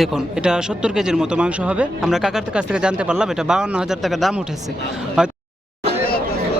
দেখুন, এটা সত্তর কেজির মতো মাংস হবে। আমরা কাকার কাছ থেকে জানতে পারলাম, এটা বাউন্ন হাজার টাকা দাম উঠেছে। হয়তো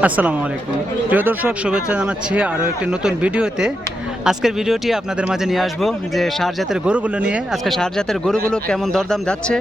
আসসালামু আলাইকুম। প্রিয় দর্শক, শুভেচ্ছা জানাচ্ছি আরও একটি নতুন ভিডিওতে। আজকের ভিডিওটি আপনাদের মাঝে নিয়ে আসব যে সার জাতের গরুগুলো নিয়ে আজকে সার জাতের গরুগুলো কেমন দরদাম যাচ্ছে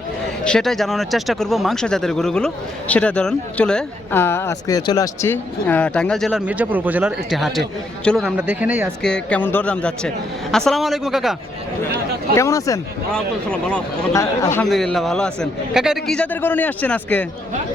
সেটাই জানানোর চেষ্টা করব মাংস জাতের গরুগুলো। সেটা ধরুন চলে আজকে চলে আসছি টাঙ্গাইল জেলার মির্জাপুর উপজেলার একটি হাটে। চলুন আমরা দেখে নেই আজকে কেমন দরদাম যাচ্ছে। আসসালামু আলাইকুম কাকা কেমন আছেন? আলহামদুলিল্লাহ ভালো আছেন। কাকা এটা কি জাতের গরু নিয়ে আসছেন আজকে?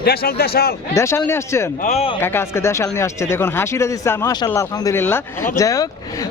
দেশাল দেশাল। দেশাল নিয়ে আসছেন? হ্যাঁ। কাকা আজকে দেশাল নিয়ে আসছে। দেখুন হাসিটা দিচ্ছে মাশাল্লাহ আলহামদুলিল্লাহ। যাই হোক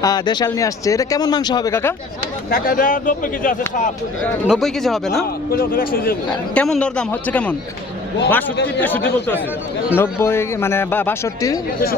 আহ, দেশাল নিয়ে আসছে। এটা কেমন মাংস হবে কাকা? নব্বই কেজি হবে না? একশো কেমন দরদাম? হচ্ছে কেমন? বাষট্টি তেষট্টি বলতে নব্বই মানে বা- বাষট্টি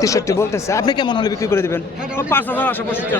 তেষট্টি বলতেছে। আপনি কেমন হলে বিক্রি করে দিবেন? পাঁচ হাজার আশা পঁয়ষট্টি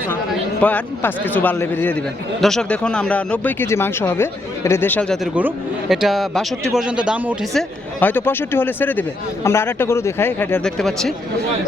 আর পাঁচ কিছু বাড়লে বেরিয়ে দিবেন। দর্শক দেখুন আমরা নব্বই কেজি মাংস হবে। এটা দেশাল জাতের গরু। এটা বাষট্টি পর্যন্ত দাম উঠেছে। হয়তো পঁয়ষট্টি হলে ছেড়ে দিবে। আমরা আর একটা গরু দেখাই এখানে আর দেখতে পাচ্ছি।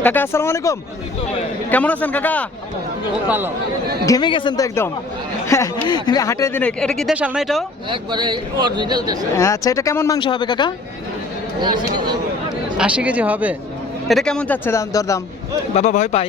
কাকা আসসালামু আলাইকুম। কেমন আছেন কাকা? ভালো। ঘেমে গেছেন তো একদম। হাটের দিনে এটা কি দেশাল না এটাও? একবারে অরিজিনাল দেশাল। আচ্ছা এটা কেমন মাংস হবে কাকা? আশি কেজি হবে। এটা কেমন যাচ্ছে দাম দরদাম? বাবা ভয় পাই।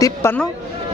তিপ্পান্ন?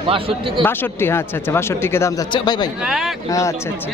বাষট্টি বাষট্টি আচ্ছা আচ্ছা বাষট্টি কে দাম যাচ্ছে। ভাই ভাই। আচ্ছা আচ্ছা।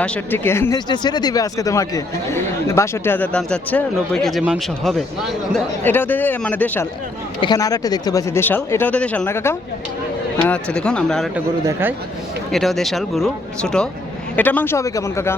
বাষট্টি কে নেক্সটে ছেড়ে দিবে আজকে তোমাকে। বাষট্টি হাজার দাম চাচ্ছে নব্বই কেজি মাংস হবে। এটাও দে মানে দেশাল। এখানে আর একটা দেখতে পাচ্ছি দেশাল। এটাও তো দেশাল না কাকা? আচ্ছা দেখুন আমরা আর একটা গরু দেখাই। এটাও দেশাল গরু ছোট। এটা মাংস হবে কেমন কাকা?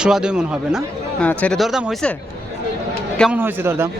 সোয়া দুই মন হবে না। আচ্ছা এটা দরদাম হয়েছে? কেমন হয়েছে দরদাম?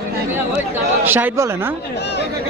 ষাট বলে না?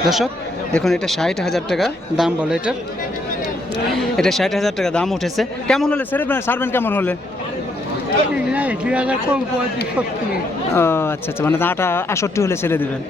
দর্শক, দেখুন, এটা ষাট হাজার টাকা দাম বলে এটা। এটা ষাট হাজার টাকা দাম উঠেছে। কেমন হলে? সেরে সারবেন কেমন হলে? ও আচ্ছা আচ্ছা মানে আটা আষট্টি হলে ছেড়ে দিবেন।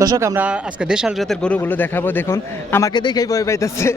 দর্শক আমরা আজকে দেশাল জাতের গরুগুলো দেখাবো দেখুন। আমাকে দেখেই ভয় পাইতেছে।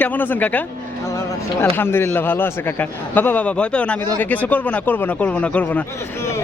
কেমন আছেন কাকা? আলহামদুলিল্লাহ ভালো আছে কাকা। বাবা বাবা ভয় পাও না আমি তোমাকে কিছু করব না করব না করব না করব না।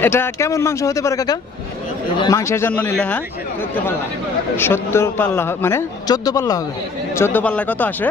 এটা কেমন মাংস হতে পারে কাকা? মাংসের জন্য নিলে হ্যাঁ? সত্তর পাল্লা মানে চোদ্দ পাল্লা হবে। চোদ্দ পাল্লায় কত আসে?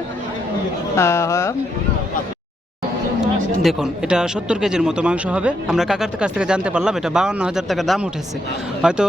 দেখুন, এটা সত্তর কেজির মতো মাংস হবে। আমরা কাকার কাছ থেকে জানতে পারলাম, এটা বাউন্ন হাজার টাকা দাম উঠেছে। হয়তো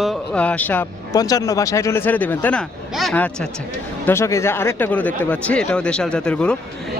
পঞ্চান্ন বা ষাট হলে ছেড়ে দেবেন, তাই না? আচ্ছা আচ্ছা। দর্শক, এই যে আরেকটা গরু দেখতে পাচ্ছি, এটাও দেশাল জাতের গরু।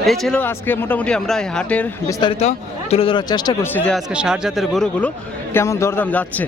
এই ছিল আজকে মোটামুটি আমরা এই হাটের বিস্তারিত তুলে ধরার চেষ্টা করছি যে আজকে সার জাতের গরুগুলো কেমন দরদাম যাচ্ছে।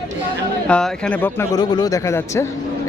এখানে বকনা গরুগুলো দেখা যাচ্ছে।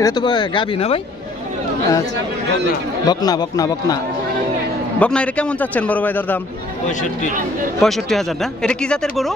এটা তো গাবি না ভাই? আচ্ছা। বকনা বকনা বকনা। বকনা এটা কেমন চাচ্ছেন বড় ভাই দরদাম পঁয়ষট্টি। পঁয়ষট্টি হাজার না? এটা কি জাতের গরু?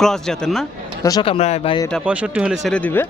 ক্রস। জাতের না? দর্শক আমরা ভাই এটা পঁয়ষট্টি হলে ছেড়ে দিবে।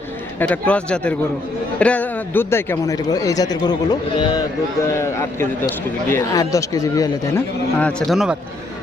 এটা ক্রস জাতের গরু। এটা দুধ দেয় কেমন এটা এই জাতের গরুগুলো? দুধ আট কেজি দশ কেজি আট দশ কেজি বিয়ালে তাই না? আচ্ছা ধন্যবাদ।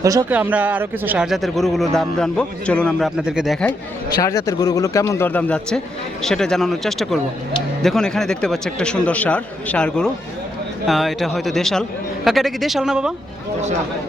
দর্শক আমরা আরও কিছু সার জাতের গরুগুলোর দাম জানব। চলুন আমরা আপনাদেরকে দেখাই। সার জাতের গরুগুলো কেমন দরদাম যাচ্ছে সেটা জানানোর চেষ্টা করব। দেখুন এখানে দেখতে পাচ্ছি একটা সুন্দর সার সার গরু। এটা হয়তো দেশাল। কাকা এটা কি দেশাল না বাবা?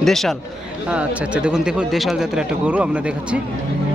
দেশাল। আচ্ছা আচ্ছা দেখুন দেখুন দেশাল জাতের একটা গরু আমরা দেখাচ্ছি।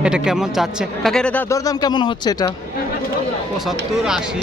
এটা কেমন চাচ্ছে? কাকা এটা দা- দরদাম কেমন হচ্ছে এটা? পঁচাত্তর আশি।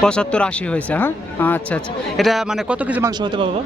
পঁচাত্তর আশি হয়েছে হ্যাঁ? আচ্ছা আচ্ছা। এটা মানে কত কেজি মাংস হতে বাবা?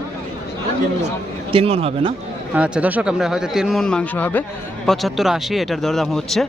তিন মন হবে না? আচ্ছা দর্শক আমরা হয়তো তিন মন মাংস হবে। পঁচাত্তর আশি এটার দরদাম হচ্ছে।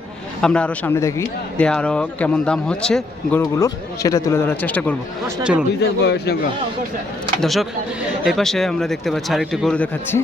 আমরা আরও সামনে দেখি যে আরও কেমন দাম হচ্ছে গরুগুলোর সেটা তুলে ধরার চেষ্টা করব। চলুন। দর্শক এই পাশে আমরা দেখতে পাচ্ছি আরেকটি গরু দেখাচ্ছি।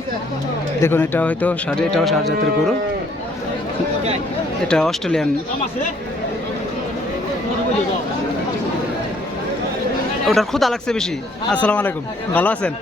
দেখুন এটা হয়তো সার এটাও সার জাতের গরু। এটা অস্ট্রেলিয়ান। ওটার ক্ষুদা লাগছে বেশি। আসসালামু আলাইকুম। ভালো আছেন?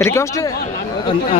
এটা কি অস্ট্রে আহ,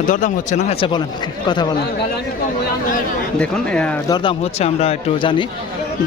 দরদাম হচ্ছে না? আচ্ছা বলেন, কথা বলেন। দেখুন দরদাম হচ্ছে, আমরা একটু জানি।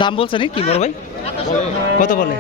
দাম বলছে নি? কি বড় ভাই? কত বলে?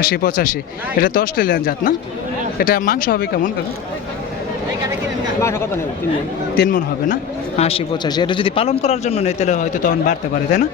আশি পঁচাশি। এটা তো অস্ট্রেলিয়ান জাত না? এটা মাংস হবে কেমন? তিন মন হবে না? আশি পঁচাশি। এটা যদি পালন করার জন্য নেই, তাহলে হয়তো তখন বাড়তে পারে, তাই না?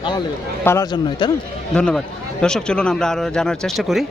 পালার জন্যই তাই না? ধন্যবাদ। দর্শক, চলুন, আমরা আরও জানার চেষ্টা করি।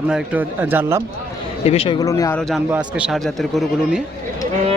আমরা একটু জানলাম। এই বিষয়গুলো নিয়ে আরও জানব আজকে সার জাতের গরুগুলো নিয়ে।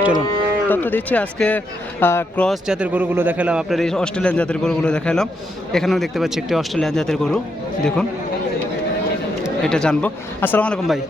চলুন, তথ্য দিচ্ছি আজকে ক্রস জাতের গরুগুলো দেখালাম, আপনার এই অস্ট্রেলিয়ান জাতের গরুগুলো দেখালাম। এখানেও দেখতে পাচ্ছি একটি অস্ট্রেলিয়ান জাতের গরু, দেখুন। এটা জানব। আসসালামু আলাইকুম ভাই।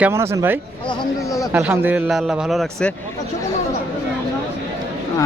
কেমন আছেন ভাই? আলহামদুলিল্লাহ, আল্লাহ ভালো রাখছে।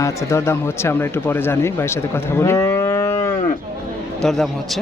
আচ্ছা দরদাম হচ্ছে, আমরা একটু পরে জানি, ভাইয়ের সাথে কথা বলি। দরদাম হচ্ছে।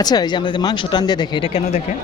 আচ্ছা এই যে আমরা যে মাংস টান দিয়ে দেখে, এটা কেন দেখে?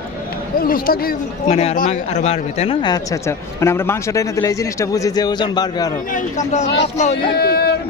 লুজ থাকলে মানে আরও মা- আরও বাড়বে তাই না? আচ্ছা আচ্ছা। মানে আমরা মাংসটা এনে দিলে এই জিনিসটা বুঝি যে ওজন বাড়বে আরও।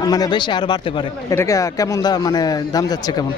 মানে বেশি আরও বাড়তে পারে। এটাকে কেমন দাম মানে দাম যাচ্ছে কেমন?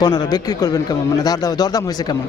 পনেরো। বিক্রি করবেন কেমন? মানে দার দাম দরদাম হয়েছে কেমন?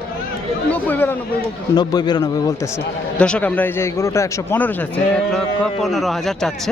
নব্বই, বেরানব্বই বলতো নব্বই, বিরানব্বই বলতেছে। দর্শক, আমরা এই যে গরুটা একশো পনেরো চাচ্ছে, এক লক্ষ পনেরো হাজার চাচ্ছে।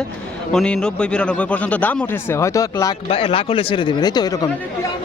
উনি নব্বই, বিরানব্বই পর্যন্ত দাম উঠেছে। হয়তো এক লাখ বা লাখ হলে ছেড়ে দেবেন, এই তো এরকম।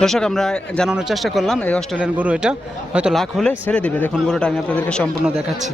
দর্শক, আমরা জানানোর চেষ্টা করলাম, এই অস্ট্রেলিয়ান গরু এটা হয়তো লাখ হলে ছেড়ে দেবে। দেখুন গরুটা, আমি আপনাদেরকে সম্পূর্ণ দেখাচ্ছি।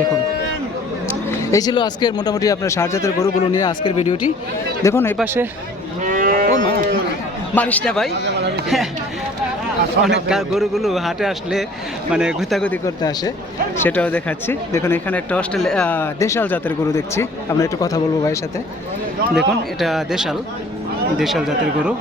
দেখুন। এই ছিল আজকের মোটামুটি আপনার সারজাতের গরুগুলো নিয়ে আজকের ভিডিওটি। দেখুন, এই পাশে ও মা মারিস না ভাই। অনেক গরুগুলো হাটে আসলে মানে গুতাগুতি করতে আসে, সেটাও দেখাচ্ছি। দেখুন, এখানে একটা অস্ট্রেলিয়া দেশাল জাতের গরু দেখছি। আমরা একটু কথা বলব ভাইয়ের সাথে। দেখুন, এটা দেশাল দেশাল জাতের গরু।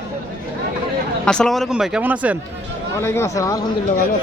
আসসালামু আলাইকুম ভাই, কেমন আছেন?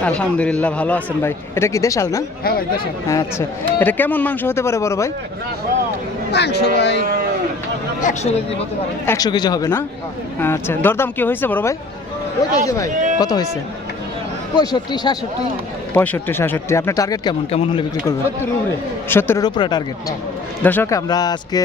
আলহামদুলিল্লাহ ভালো আছেন। ভাই। এটা কি দেশাল না? হ্যাঁ আচ্ছা এটা কেমন মাংস হতে পারে বড় ভাই? মাংস ভাই একশো কেজি হবে না? আচ্ছা দরদাম কি হয়েছে বড় ভাই। কত হয়েছে? পঁয়ষট্টি সাতষট্টি। পঁয়ষট্টি সাতষট্টি। আপনার টার্গেট কেমন? কেমন হলে বিক্রি করবেন? সত্তরের উপরে। টার্গেট দর্শক আমরা আজকে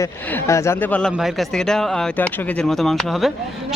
জানতে পারলাম ভাইয়ের কাছ থেকে এটা হয়তো একশো কেজির মতো মাংস হবে।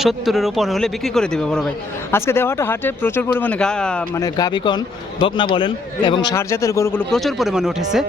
সত্তরের উপর হলে বিক্রি করে দেবে বড় ভাই। আজকে দেওয়াটা হাটে প্রচুর পরিমাণে গা মানে গাবিকন বকনা বলেন এবং সার জাতের গরুগুলো প্রচুর পরিমাণে উঠেছে।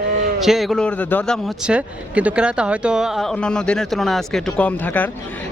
সে এগুলোর দরদাম হচ্ছে কিন্তু ক্রেতা হয়তো অন্যান্য দিনের তুলনায় আজকে একটু কম থাকার।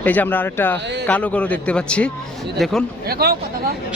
এই যে আমরা আরেকটা কালো গরু দেখতে পাচ্ছি। দেখুন।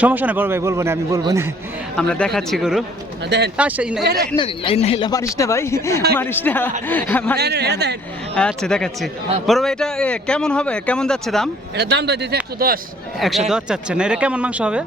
সমস্যা নেই বড় ভাই বলব না আমি বলব না। আমরা দেখাচ্ছি গরু। আচ্ছা, ইন্না- ইন্না- ইন্না- ইন্না- ইন্না, মারিস না ভাই মারিস না আচ্ছা দেখাচ্ছি। বড় ভাই এটা কেমন হবে? কেমন যাচ্ছে দাম? এটা দাম তো একশো দশ। একশো দশ চাচ্ছে না। এটা কেমন মাংস হবে?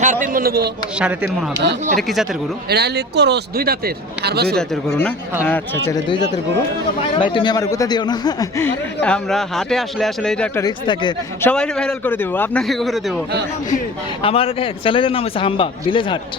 সাড়ে তিন মন নেব। সাড়ে তিন মন হবে না? এটা কি জাতের গরু? এটা হলে করস দুই দাঁতের আর দুই জাতের গরু না? আচ্ছা আচ্ছা এটা দুই জাতের গরু। ভাই তুমি আমার কোথা দিও না। আমরা হাটে আসলে আসলে এটা একটা রিস্ক থাকে। সবাই ভাইরাল করে দেবো আপনাকে করে দেবো। আমার চ্যানেলের নাম হচ্ছে হাম্বা ভিলেজ হাট।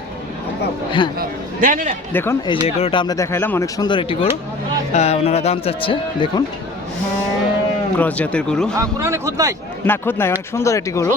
হ্যাঁ। দেখুন এই যে গরুটা আমরা দেখাইলাম অনেক সুন্দর একটি গরু। আহ, ওনারা দাম চাচ্ছে দেখুন। ক্রস জাতের গরু। না খুদ নাই অনেক সুন্দর একটি গরু।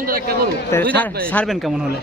ছাড়বেন কেমন হলে?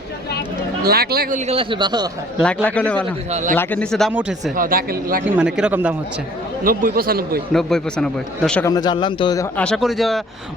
লাখ লাখ হলে গেলে আসলে ভালো লাখ লাখ হলে ভালো লাখের নিচে, দাম উঠেছে? হ্যাঁ, মানে কীরকম দাম হচ্ছে? নব্বই পঁচানব্বই। নব্বই পঁচানব্বই। দর্শক আমরা জানলাম তো আশা করি যে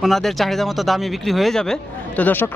ওনাদের চাহিদা মতো দামই বিক্রি হয়ে যাবে। তো দর্শক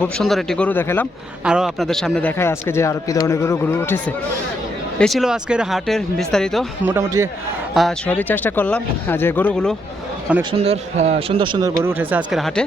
খুব সুন্দর একটি গরু দেখালাম। আরও আপনাদের সামনে দেখায় আজকে যে আরও কী ধরনের গরু গরু উঠেছে। এই ছিল আজকের হাটের বিস্তারিত। মোটামুটি সবই চেষ্টা করলাম যে গরুগুলো অনেক সুন্দর সুন্দর সুন্দর গরু উঠেছে আজকের হাটে।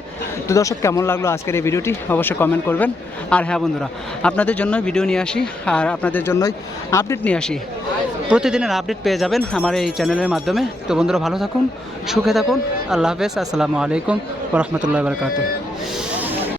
তো দর্শক, কেমন লাগল আজকের এই ভিডিওটি? অবশ্যই কমেন্ট করবেন। আর হ্যাঁ বন্ধুরা, আপনাদের জন্য ভিডিও নিয়ে আসি, আর আপনাদের জন্যই আপডেট নিয়ে আসি। প্রতিদিনের আপডেট পেয়ে যাবেন আমার এই চ্যানেলের মাধ্যমে। তো বন্ধুরা, ভালো থাকুন, সুখে থাকুন। আল্লাহ হাফেজ, আসসালামু আলাইকুম রহমতুল্লাহ বারকাত